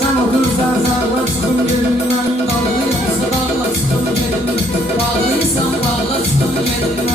Sen otursan sarla çıkım gelimden Dallıyamsa dalla çıkım gelimden Bağlıysan bağla çıkım gelimden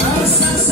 Eğer sen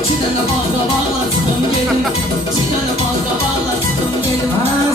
boylara İki dənə balda bağla çıxım gelim İki dənə balda bağla çıxım gelim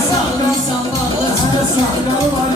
Sağlıysan bağla çıxım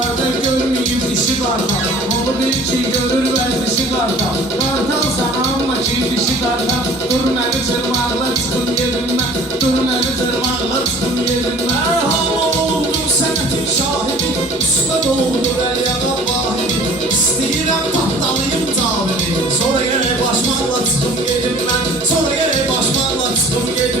ki dişi kartal Dur beni tırmağla çıkım yedim ben Dur beni tırmağla çıkım yedim ben Merhaba oldum senetin şahidi. Üstad oldu el yaga vahidi. İstəyirəm tahtalıyım cavidi Sonra gene başmaqla çıxım yedim ben Sonra gene başmaqla çıxım görey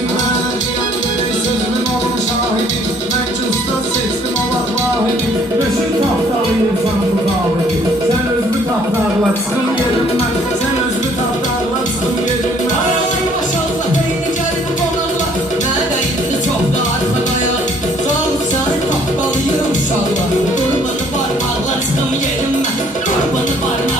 sözümün olun şahidi. Ben usta seçtim Allah vahidi. Beşin tahtalıyım sana bu daveti Sen özlü tahtarla çıkın gelimden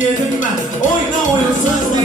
yedim mən Oyna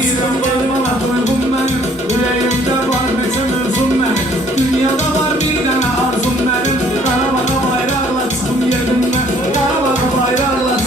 çıxım yedim varma mən duyğum benim. Ürəyimdə var neçə mövzum benim. Dünyada var bir dənə arzum benim. Qarabağa bayraqla çıxım yedim mən Qarabağa bayraqla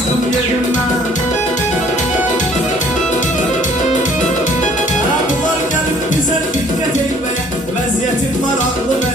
mən Hə bunlar gəlib bizə fitnət etməyə Vəziyyətin maraqlı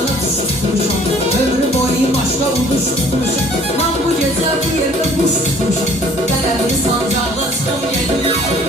Ömrü boyu başqa uduş tutmuşam Mən bu gecə bu yerdə quş tutmuşam Qələmli sancaqla çıxım gedim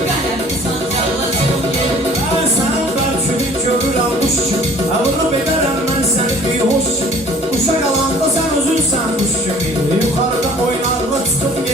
Qələmli sancaqla çıxım gedim Mən sənin bərkünün görür almış kimi Əvırıb edərəm mən səni bir hoş kimi Uşaq qalanda sən özünsən quş kimi Yuxarıda oynarla çıxım gedim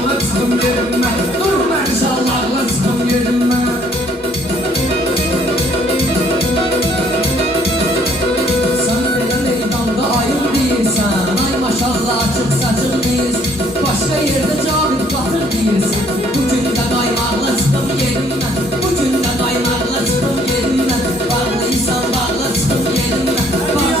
looks familiar.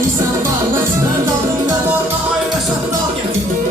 Oysan bağlaş ben dalımda bağla ayrı şatlar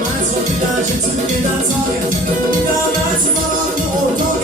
Ben son bir gider zahir ben sınalarını orta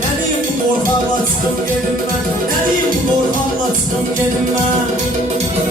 Ne diyeyim bu korkarla çıkıp gelin ben. Ne diyeyim bu korkarla çıkıp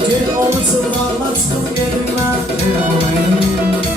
Gel onu sırlarla çıkıp gelin ben.